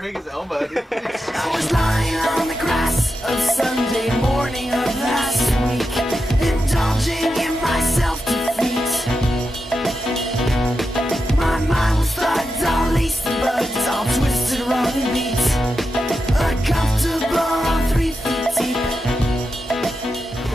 bring his elbow. I was lying on the grass of Sunday morning of last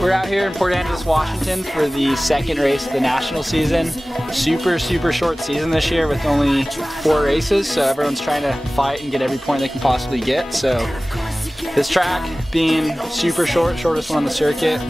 We're out here in Port Angeles, Washington for the second race of the national season. Super, super short season this year with only four races, so everyone's trying to fight and get every point they can possibly get. So this track being super short, shortest one on the circuit,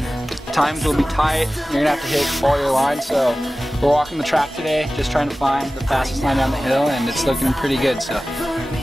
times will be tight. You're gonna have to hit all your lines. So we're walking the track today, just trying to find the fastest line down the hill, and it's looking pretty good. So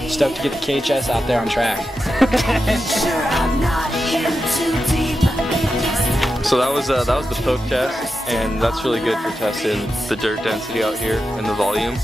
stoked to get the KHS out there on track. So that was uh, that was the poke test, and that's really good for testing the dirt density out here and the volume.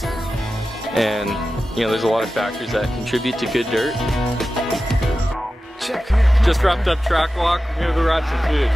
And you know, there's a lot of factors that contribute to good dirt. Chip, come here. Just wrapped up track walk. We're gonna go grab some food.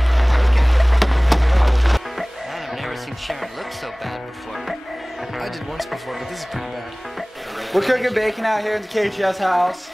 Man, I've never seen Sharon look so bad before. I did once before, but this is pretty bad. We're cooking bacon out here in the KHS house.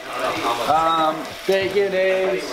Um, bacon, eggs.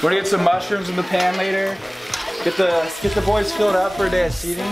We're gonna get some mushrooms in the pan later. Get the get the boys filled up for a day of seating.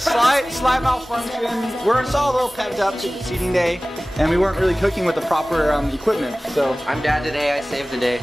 Slight slight malfunction. We're just all a little pepped up to the seating day, and we weren't really cooking with the proper um, equipment. So I'm dad today, I saved the day.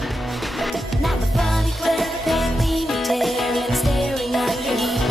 Now the funny, clever, penny, tearing, staring underneath.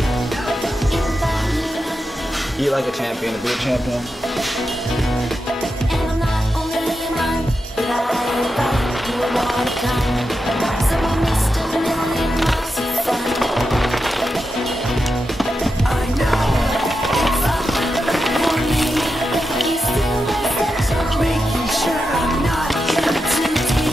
In the eat like a champion, be a beer champion.